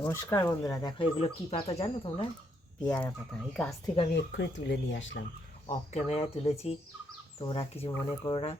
নমস্কার বন্ধুরা, দেখো এগুলো কি পাতা জানো তোমরা? পেয়ারা পাতা। এই গাছ থেকে আমি এক্ষুনি তুলে নিয়ে আসলাম। অফ ক্যামেরায় তুলেছি। তোমরা কিছু মনে করো না।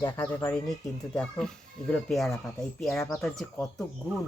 দেখাতে পারিনি, কিন্তু দেখো এগুলো পেয়ারা পাতা। এই পেয়ারা পাতার যে কত গুণ,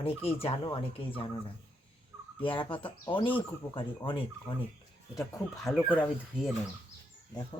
অনেকেই জানো অনেকেই জানো না। পেয়ারা পাতা অনেক উপকারী, অনেক অনেক। এটা খুব ভালো করে আমি ধুয়ে নেব। দেখো।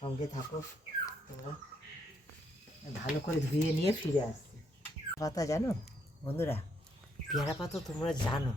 সঙ্গে থাকো। তোমরা ভালো করে ধুয়ে নিয়ে ফিরে আসছি। পাতা জানো? বন্ধুরা পেয়ারা পাতা তোমরা জানো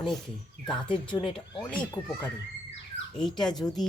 অনেকেই দাঁতের জন্য এটা অনেক উপকারী। এইটা যদি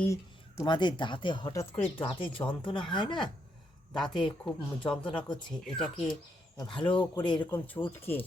তোমাদের দাঁতে হঠাৎ করে দাঁতে যন্ত্রণা হয় না, দাঁতে খুব যন্ত্রণা করছে, এটাকে ভালো করে এরকম চটকে,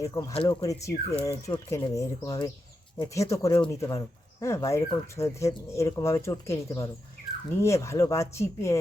এরকম ভালো করে চিপ চটকে নেবে, এরকমভাবে থেতো করেও নিতে পারো হ্যাঁ বা এরকম এরকমভাবে চটকে নিতে পারো। নিয়ে ভালো বা চিপিয়ে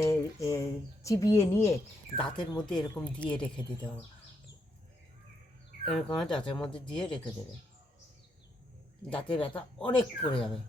চিবিয়ে নিয়ে দাঁতের মধ্যে এরকম দিয়ে রেখে দিতে পারো। এরকম দাঁতের মধ্যে দিয়ে রেখে দেবে। দাঁতের ব্যথা অনেক পড়ে যাবে।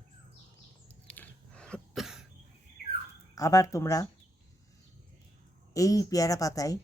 আবার তোমরা এই পেয়ারা পাতায়,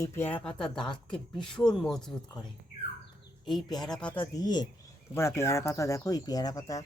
এই পেয়ারা পাতা দাঁতকে ভীষণ মজবুত করে। এই পেয়ারা পাতা দিয়ে তোমরা পেয়ারা পাতা দেখো, এই পেয়ারা পাতা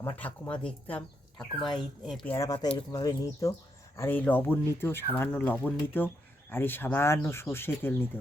আমার ঠাকুমা দেখতাম। ঠাকুমা এই পেয়ারা পাতা এরকমভাবে নিত, আর এই লবণ নিত, সামান্য লবণ নিত, আর এই সামান্য সর্ষে তেল নিত।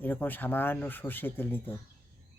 এরকম সামান্য সর্ষে তেল নিত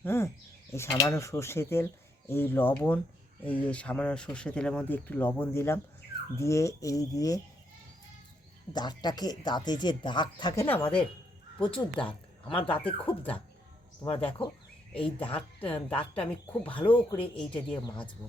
হ্যাঁ এই সামান্য সর্ষে তেল, এই লবণ, এই সামান্য সর্ষে তেলের মধ্যে একটু লবণ দিলাম, দিয়ে এই দিয়ে দাঁতটাকে, দাঁতে যে দাগ থাকে না আমাদের, প্রচুর দাগ, আমার দাঁতে খুব দাগ। তোমরা দেখো, এই দাঁতটা দাঁতটা আমি খুব ভালো করে এইটা দিয়ে মাজবো।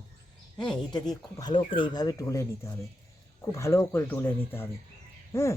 হ্যাঁ এইটা দিয়ে খুব ভালো করে এইভাবে ডলে নিতে হবে। খুব ভালো করে ডলে নিতে হবে। হ্যাঁ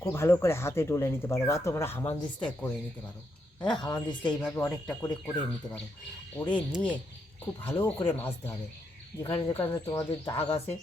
খুব ভালো করে হাতে ডলে নিতে পারো বা তোমরা হামানদিস্তায় করে নিতে পারো। হ্যাঁ হামানদিস্তা এইভাবে অনেকটা করে করে নিতে পারো। করে নিয়ে খুব ভালো করে মাজতে হবে। যেখানে যেখানে তোমাদের দাগ আছে।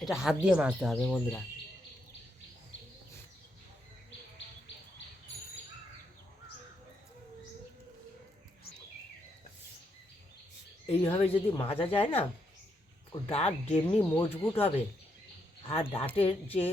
এটা হাত দিয়ে মাজতে হবে বন্ধুরা। এইভাবে যদি মাজা যায় না দাঁত যেমনি মজবুত হবে, আর দাঁতের যে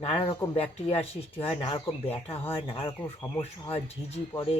নানা রকম ব্যাকটেরিয়ার সৃষ্টি হয়, নানা রকম ব্যথা হয়, নানা রকম সমস্যা হয়, ঝিঝি পড়ে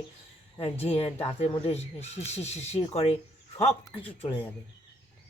দাঁতের মধ্যে শিশির শিশির করে সব কিছু চলে যাবে।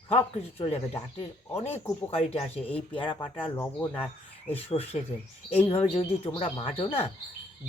সব কিছু চলে যাবে। দাঁতের অনেক উপকারিতা আছে। এই পেয়ারা পাতা, লবণ আর এই সর্ষে তেল। এইভাবে যদি তোমরা মাজো না,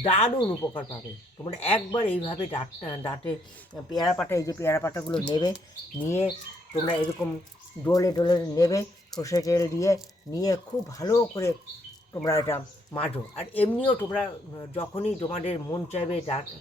দারুণ উপকার পাবে। তোমরা একবার এইভাবে দাঁত দাঁতে পেয়ারা পাতা, এই যে পেয়ারা পাতাগুলো নেবে, নিয়ে তোমরা এরকম ডোলে ডোলে নেবে, সর্ষে তেল দিয়ে, নিয়ে খুব ভালো করে তোমরা এটা মাজো আর এমনিও তোমরা, যখনই তোমাদের মন চাইবে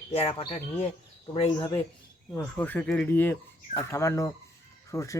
পেয়ারা পাতা নিয়ে তোমরা এইভাবে সর্ষে তেল দিয়ে আর সামান্য সর্ষে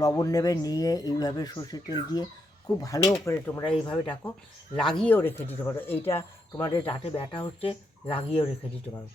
লবণ নেবে, নিয়ে এইভাবে সর্ষে তেল দিয়ে খুব ভালো করে তোমরা এইভাবে ডাকো লাগিয়েও রেখে দিতে পারো। এইটা তোমাদের দাঁতে ব্যথা হচ্ছে, লাগিয়েও রেখে দিতে পারো।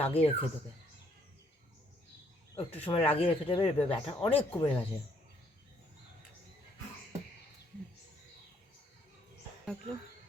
লাগিয়ে রেখে দেবে। একটু সময় লাগিয়ে রেখে দেবে ব্যাটা ব্যথা অনেক কমে গেছে।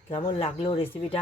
কেমন লাগল রেসিপিটা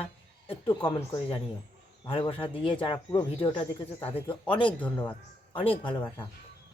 একটু কমেন্ট করে জানিও। ভালোবাসা দিয়ে যারা পুরো ভিডিওটা দেখেছে তাদেরকে অনেক ধন্যবাদ অনেক ভালোবাসা।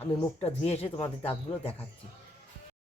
আমি মুখটা ধুয়ে এসে তোমাদের দাঁতগুলো দেখাচ্ছি।